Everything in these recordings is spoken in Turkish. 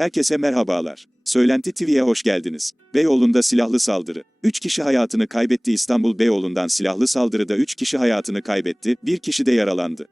Herkese merhabalar. Söylenti TV'ye hoş geldiniz. Beyoğlu'nda silahlı saldırı. 3 kişi hayatını kaybetti İstanbul Beyoğlu'ndan silahlı saldırıda 3 kişi hayatını kaybetti, 1 kişi de yaralandı.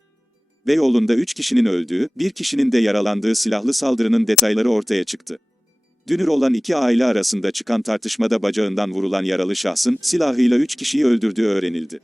Beyoğlu'nda 3 kişinin öldüğü, 1 kişinin de yaralandığı silahlı saldırının detayları ortaya çıktı. Dünür olan iki aile arasında çıkan tartışmada bacağından vurulan yaralı şahsın silahıyla 3 kişiyi öldürdüğü öğrenildi.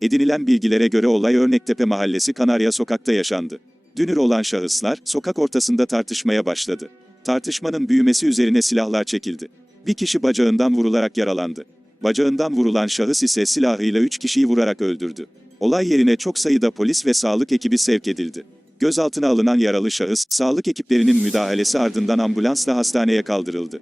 Edinilen bilgilere göre olay Örnektepe Mahallesi Kanarya Sokak'ta yaşandı. Dünür olan şahıslar, sokak ortasında tartışmaya başladı. Tartışmanın büyümesi üzerine silahlar çekildi. Bir kişi bacağından vurularak yaralandı. Bacağından vurulan şahıs ise silahıyla 3 kişiyi vurarak öldürdü. Olay yerine çok sayıda polis ve sağlık ekibi sevk edildi. Gözaltına alınan yaralı şahıs, sağlık ekiplerinin müdahalesi ardından ambulansla hastaneye kaldırıldı.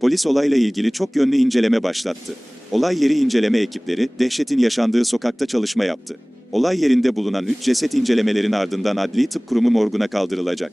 Polis olayla ilgili çok yönlü inceleme başlattı. Olay yeri inceleme ekipleri, dehşetin yaşandığı sokakta çalışma yaptı. Olay yerinde bulunan 3 ceset incelemelerin ardından Adli Tıp Kurumu morguna kaldırılacak.